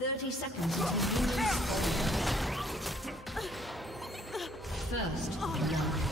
30 seconds. First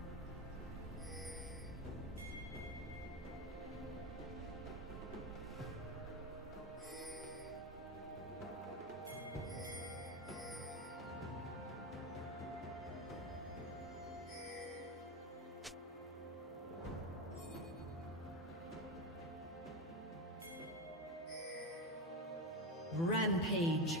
Rampage.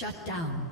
Shut down.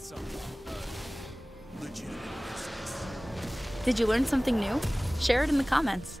Some uh, legitimate business. Did you learn something new? Share it in the comments.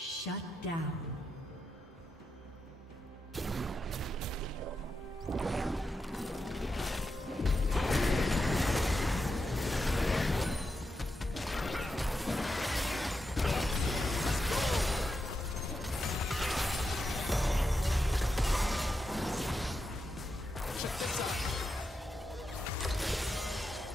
Shut down.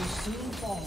will soon fall.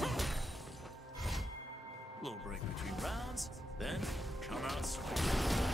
Little break between rounds, then come out swinging.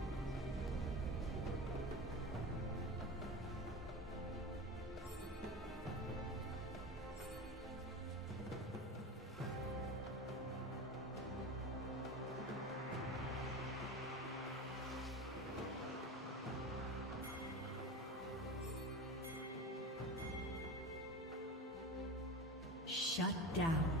Shut down.